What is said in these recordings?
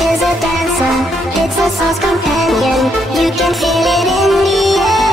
is a dancer, it's a soul's companion. You can feel it in the air.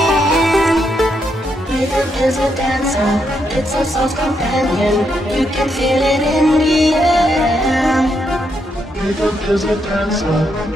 It's a soul's companion. You can feel it in the air.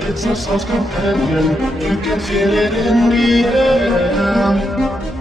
It's a soul's companion. You can feel it in the air.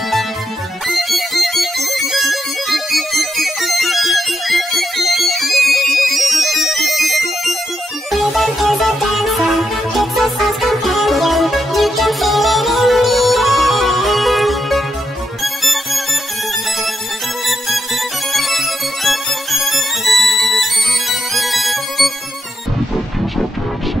Is a dancer,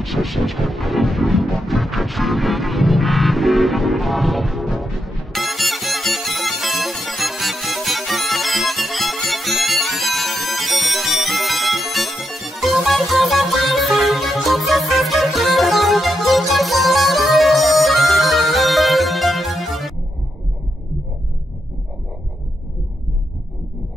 it's a soul's companion.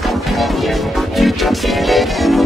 Companion.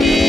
You.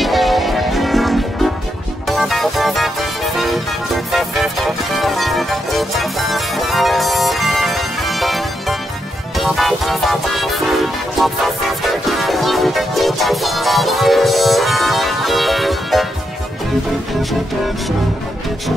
Rhythm is a dancer, it's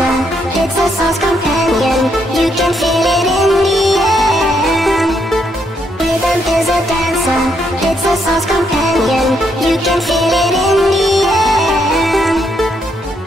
a soul's companion. You can feel it in the air. Rhythm is a dancer, it's a soul's companion. You can feel it in the air.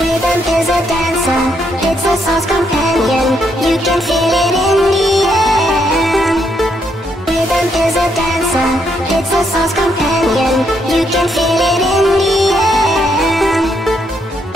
Rhythm is a dancer, it's a soul's companion. You can feel it in the air. Rhythm is a dancer, it's a soul's companion. You can feel it in the air.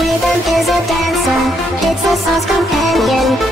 Rhythm is a dancer, it's a soul's companion again.